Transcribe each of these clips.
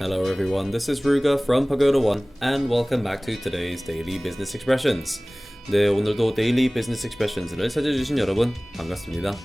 Hello everyone, this is Ruga from Pagoda One and welcome back to today's Daily Business Expressions. 네, 오늘도 Daily Business Expressions를 찾아주신 여러분 반갑습니다.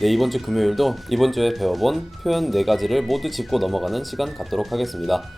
네, 이번 주 금요일도 이번 주에 배워본 표현 네 가지를 모두 짚고 넘어가는 시간 갖도록 하겠습니다.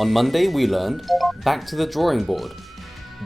On Monday we learned back to the drawing board.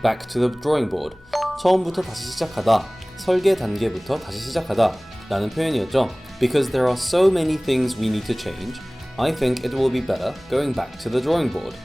Back to the drawing board. 처음부터 다시 시작하다. 설계 단계부터 다시 시작하다. 라는 표현이었죠. Because there are so many things we need to change, I think it will be better going back to the drawing board.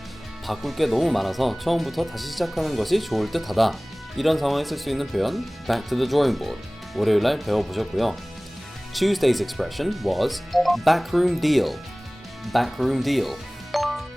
바꿀 게 너무 많아서 처음부터 다시 시작하는 것이 좋을 듯하다. 이런 상황에 쓸 수 있는 표현 back to the drawing board. 월요일 날 배워보셨고요. Tuesday's expression was backroom deal. backroom deal.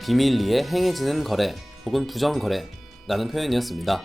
비밀리에 행해지는 거래 혹은 부정 거래라는 표현이었습니다.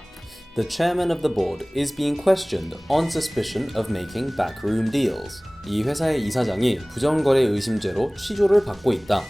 The chairman of the board is being questioned on suspicion of making backroom deals. 이 회사의 이사장이 부정 거래 의심죄로 취조를 받고 있다.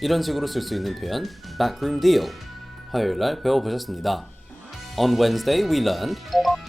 이런 식으로 쓸 수 있는 표현 backroom deal. 화요일 날 배워보셨습니다. On Wednesday we learned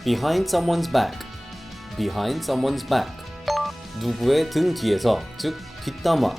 behind someone's back. behind someone's back. 누구의 등 뒤에서 즉 뒷담화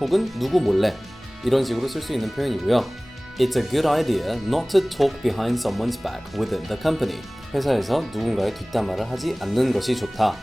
혹은 누구 몰래 이런 식으로 쓸 수 있는 표현이고요. It's a good idea not to talk behind someone's back within the company. 회사에서 누군가의 뒷담화를 하지 않는 것이 좋다.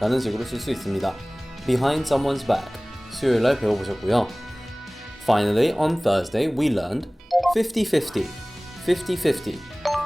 라는 식으로 쓸 수 있습니다. Behind someone's back. 수요일 날 배워보셨고요. Finally, on Thursday, we learned 50-50. 50-50.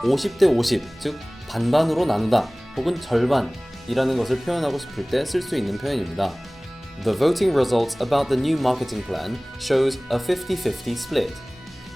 50대 50, 즉 반반으로 나누다 혹은 절반이라는 것을 표현하고 싶을 때 쓸 수 있는 표현입니다. The voting results about the new marketing plan shows a 50-50 split.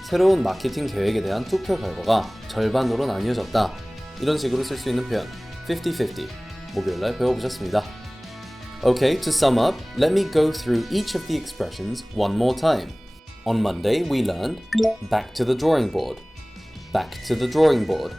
새로운 마케팅 계획에 대한 투표 결과가 절반으로 나뉘어졌다. 이런 식으로 쓸 수 있는 표현 50-50 목요일 날 배워보셨습니다. Okay, to sum up, let me go through each of the expressions one more time. On Monday, we learned back to the drawing board. Back to the drawing board.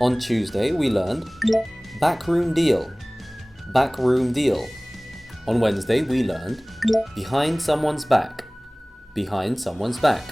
On Tuesday, we learned backroom deal. Backroom deal. On Wednesday, we learned behind someone's back. Behind someone's back.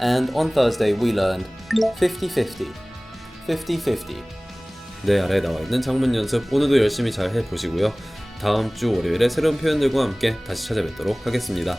And on Thursday, we learned 50 50. 50 50. 네, 아래에 나와 있는 장문 연습 오늘도 열심히 잘 해보시고요. 다음 주 월요일에 새로운 표현들과 함께 다시 찾아뵙도록 하겠습니다.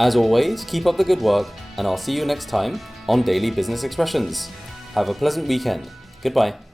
As always, keep up the good work, and I'll see you next time on Daily Business Expressions. Have a pleasant weekend. Goodbye.